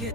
Yeah.